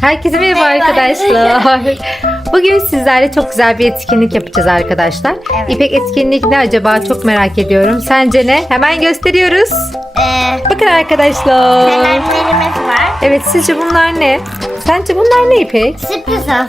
Herkese merhaba Merhaba. arkadaşlar. Bugün sizlerle çok güzel bir etkinlik yapacağız arkadaşlar. Evet. İpek etkinlik ne acaba çok merak ediyorum. Sence ne? Hemen gösteriyoruz. Ee, Bakın arkadaşlar. kalemlerimiz var. Evet sizce bunlar ne? Sence bunlar ne İpek? Sürpriz aslında.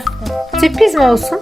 Sürpriz mi olsun?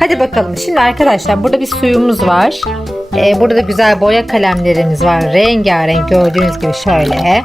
Hadi bakalım. Şimdi arkadaşlar burada bir suyumuz var. Ee, burada da güzel boya kalemlerimiz var. Rengarenk gördüğünüz gibi şöyle.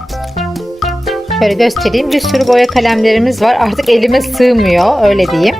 Şöyle göstereyim. Bir sürü boya kalemlerimiz var. Artık elime sığmıyor. Öyle diyeyim.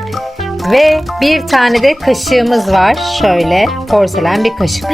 Ve bir tane de kaşığımız var. Şöyle porselen bir kaşık.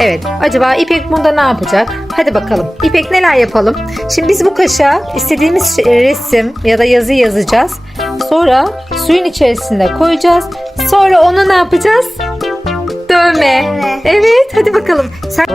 Evet. Acaba İpek bunda ne yapacak? Hadi bakalım. İpek neler yapalım? Şimdi biz bu kaşığa istediğimiz şey- resim ya da yazı yazacağız. Sonra suyun içerisinde koyacağız. Sonra onu ne yapacağız? Dövme. Evet. Evet. Hadi bakalım. Sen...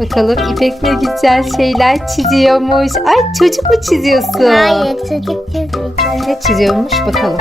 Bakalım İpek ne güzel şeyler çiziyormuş. Ay çocuk mu çiziyorsun? Hayır çocuk çizmeyeceğim. Ne çiziyormuş bakalım.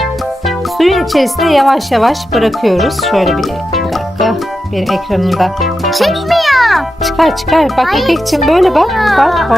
Suyun içerisine yavaş yavaş bırakıyoruz. Şöyle bir, bir dakika. Benim ekranımda. Çıkmıyor. Çıkar çıkar. Bak Ay, İpek'cim böyle bak. Bak. Aa,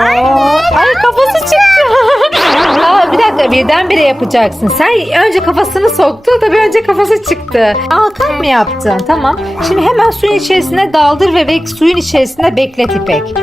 Ay kafası çıktı. Aa, bir dakika birdenbire yapacaksın. Sen önce kafasını soktu. Tabii önce kafası çıktı. Kalp mı yaptın? Tamam. Şimdi hemen suyun içerisine daldır ve bek suyun içerisinde beklet İpek.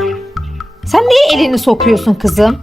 Sen niye elini sokuyorsun kızım?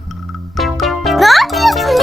Ne yapıyorsun?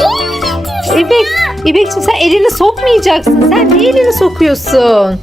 Niye? İpek, İpek'cim sen elini sokmayacaksın. Sen niye elini sokuyorsun?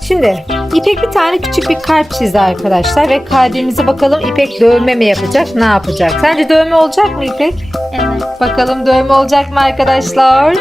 Şimdi İpek bir tane küçük bir kalp çizdi arkadaşlar ve kalbimize bakalım İpek dövme mi yapacak ne yapacak? Sence dövme olacak mı İpek? Evet. Bakalım dövme olacak mı arkadaşlar?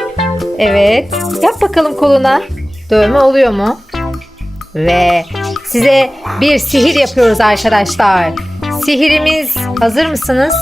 Evet. Yap bakalım koluna. Dövme oluyor mu? Ve size bir sihir yapıyoruz arkadaşlar. Sihirimiz hazır mısınız?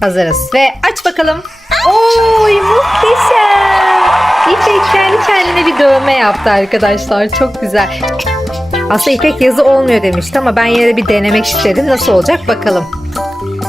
Hazırız. Ve aç bakalım. Oy muhteşem. İpek kendi kendine bir dövme yaptı arkadaşlar. Çok güzel. Aslında İpek yazı olmuyor demişti ama ben yine de bir denemek istedim. Nasıl olacak bakalım.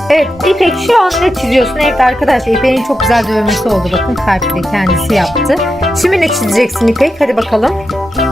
Evet İpek şu an ne çiziyorsun? Evet arkadaşlar İpek'in çok güzel dövmesi oldu. Bakın kalpte kendisi yaptı. Şimdi ne çizeceksin İpek? Hadi bakalım.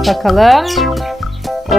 Bakalım.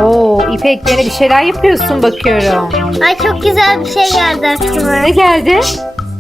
Oo İpek yine bir şeyler yapıyorsun bakıyorum. Ay çok güzel bir şey geldi aklıma. Ne geldi?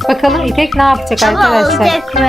Bakalım İpek ne yapacak Ama arkadaşlar? olacak mı?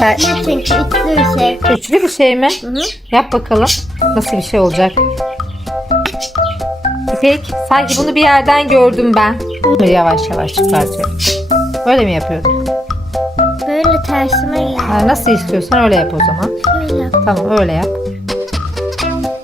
Ben- Üçlü çünkü üçlü bir şey. Üçlü bir şey mi? Hı hı. Yap bakalım. Nasıl bir şey olacak? İpek sanki bunu bir yerden gördüm ben. Yavaş yavaş çıkartıyorum. Böyle mi yapıyordun? Böyle tersime geldi. Ha, nasıl istiyorsan öyle yap o zaman. Şöyle yap. Tamam öyle yap.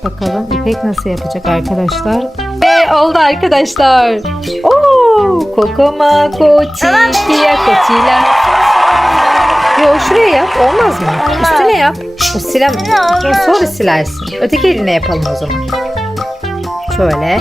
Bakalım İpek nasıl yapacak arkadaşlar. Ve oldu arkadaşlar. Oo, kokoma koçi kia koçila. Yo şuraya yap. Olmaz mı? Olmaz. Üstüne yap. O silem. Sonra silersin. Öteki eline yapalım o zaman. Şöyle.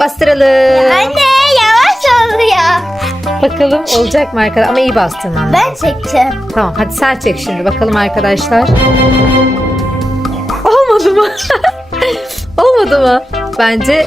Bastıralım. Anne yavaş oluyor. Bakalım olacak mı arkadaşlar? Ama iyi bastırman. Ben çekeceğim. Tamam hadi sen çek şimdi bakalım arkadaşlar. Olmadı mı? olmadı mı? Bence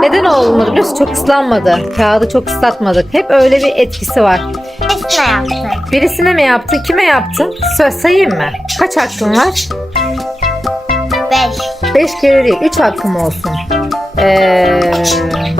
neden olmadı biliyor musun? Çok ıslanmadı. Kağıdı çok ıslatmadık. Hep öyle bir etkisi var. Üstüne yaptım. Birisine mi yaptın? Kime yaptın? Söz sayayım mı? Kaç hakkın var? Beş. 5 kere değil. 3 hakkım olsun. Ee,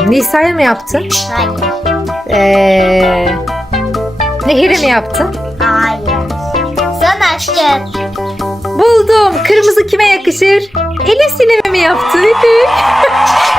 Nisa'ya mı yaptın? Hayır. Ee, Nehir'e mi yaptın? Hayır. Son aşkın. Buldum. Kırmızı kime yakışır? Elif Sinem'e mi yaptı?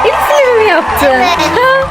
Elif Sinem'e mi yaptı? Ha,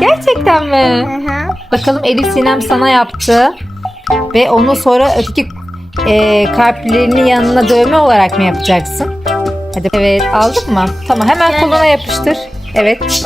Gerçekten mi? Bakalım Elif Sinem sana yaptı. Ve onu sonra öteki e, kalplerinin yanına dövme olarak mı yapacaksın? Hadi evet aldık mı? Tamam hemen koluna yapıştır. Evet.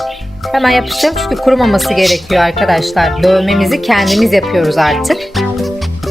Hemen yapıştır çünkü kurumaması gerekiyor arkadaşlar. Dövmemizi kendimiz yapıyoruz artık.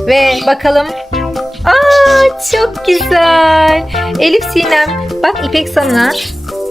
Ve bakalım. Aa çok güzel. Elif Sinem bak İpek sana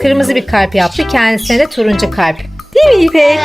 kırmızı bir kalp yaptı. Kendisine de turuncu kalp. Değil mi İpek? Evet.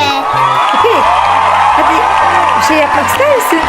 İpek hadi bir şey yapmak ister misin?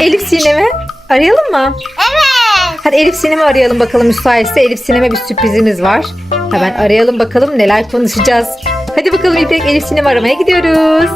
Elif Sinem'i arayalım mı? Evet. Hadi Elif Sinem'i arayalım bakalım müsaitse. Elif Sinem'e bir sürprizimiz var. Hemen arayalım bakalım neler konuşacağız. Hadi bakalım İpek Elif Sinem'i aramaya gidiyoruz.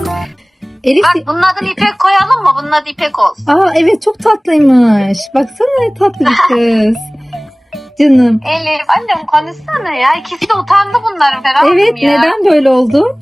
Elif Bak bunun adını İpek koyalım mı? Bunun adı İpek olsun. Aa evet çok tatlıymış. Baksana ne tatlı bir kız. Canım. Elif annem konuşsana ya. İkisi de utandı bunların Ferah Evet ya. neden böyle oldu?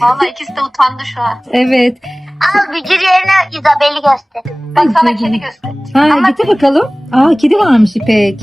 Vallahi ikisi de utandı şu an. Evet. Al bücür yerine Isabel'i göster. Bak sana kedi göster. Ha gete bakalım. Aa kedi varmış İpek.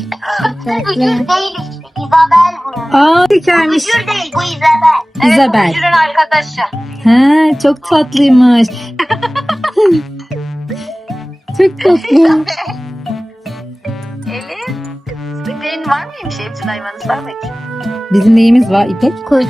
Bücür değil işte. Isabel bu. Aa tekermiş. Bücür değil bu Isabel. Evet, Isabel. Bücür'ün arkadaşı. Ha çok tatlıymış. çok tatlı. Elif. Senin var mıymış evcil hayvanınız var mı? Bizim neyimiz var İpek? Kuş.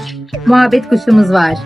Muhabbet kuşumuz var.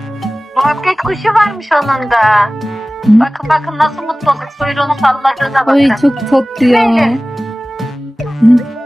Muhabbet kuşu varmış onun da. Bakın bakın nasıl mutlu olup kuyruğunu salladığına bakın. Ay çok tatlı ya. Böyle.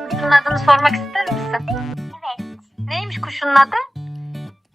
Kuşun adını sormak ister misin? Evet. Neymiş kuşun adı?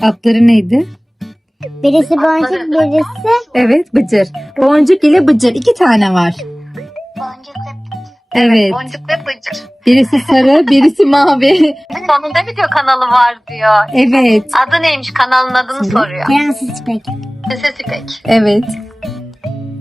Adları neydi? Birisi boncuk birisi Evet Bıcır. Boncuk ile Bıcır. iki tane var. Evet. Boncuk ve Bıcır. Birisi sarı, birisi mavi. Sonunda video kanalı var diyor. Evet. Adı neymiş kanalın adını soruyor. Prenses İpek. Prenses İpek. Evet.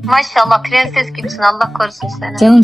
Maşallah prenses gibisin Allah korusun seni. Canım.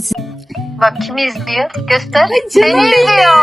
Bak kimi izliyor? Göster. Ay canım Seni benim. izliyor.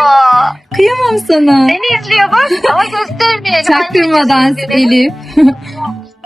Kıyamam sana. Seni izliyor bak ama göstermeyelim. Çaktırmadan Annesi. Elif.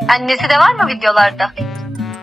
Annesi de var mı videolarda?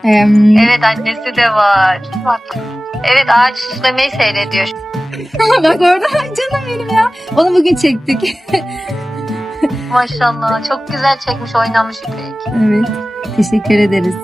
Evet annesi de var. Evet ağaç süslemeyi seyrediyor. Bak orada canım benim ya. Onu bugün çektik. Maşallah çok güzel çekmiş oynamış İpek. evet. Teşekkür ederiz.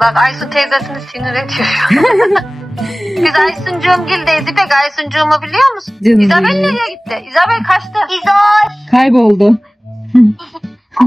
Bak Aysun teyzesini sinir ediyor. Biz Aysuncuğumgildeyiz İpek. Aysuncuğumu biliyor musun? Canım İzabel benim. nereye gitti? İzabel kaçtı. İzol. Kayboldu.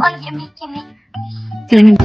Ay yemek yemek. Canım.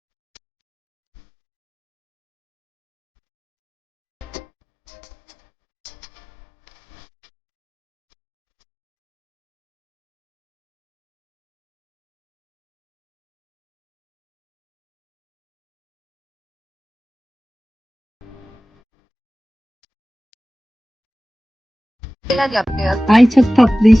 Neler yapıyor? Ay çok tatlı iş.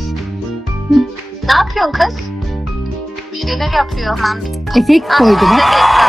Ne yapıyorsun kız? Bir şeyler yapıyor. Tamam. Efekt koydu bak.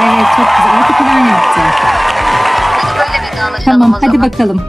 Evet çok güzel. Arka plan yaptı. Hadi böyle vedalaşalım Tamam o hadi zaman. bakalım.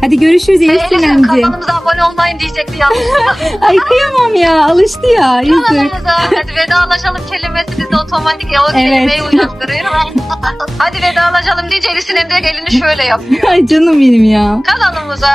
Hadi görüşürüz Elif Elif'in Sinemci. kanalımıza abone olmayın diyecekti yanlışlıkla. Ay kıyamam ya. Alıştı ya. Kanalımıza hadi vedalaşalım kelimesi bizi otomatik o kelimeyi uyandırıyor. hadi vedalaşalım deyince Elif Sinem de elini şöyle yapıyor. Ay canım benim ya. Kanalımıza,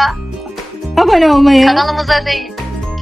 Abone olmayı. kanalımıza değil.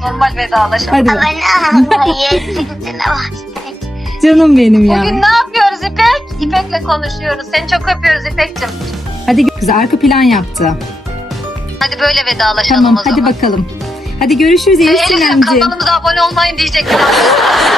Normal vedalaşalım. Hadi. Abone olmayı. Canım benim ya. Bugün ne yapıyoruz İpek? İpek'le konuşuyoruz. Seni çok öpüyoruz İpek'cim. Hadi güzel arka plan yaptı. Hadi böyle vedalaşalım Tamam o zaman. hadi bakalım. Hadi görüşürüz Elif Elif'im Sinemci. kanalımıza abone olmayın diyecektim.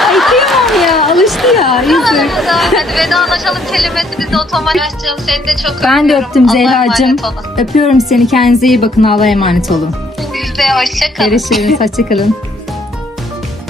Ay kıyamam ya. Alıştı ya. Kanalımıza hadi vedalaşalım kelimesi bizi otomatik. Seni de çok Ben de öpüyorum. öptüm Zehracığım. Öpüyorum seni. Kendinize iyi bakın. Allah'a emanet olun. Biz de hoşça kalın. Görüşürüz. Hoşçakalın.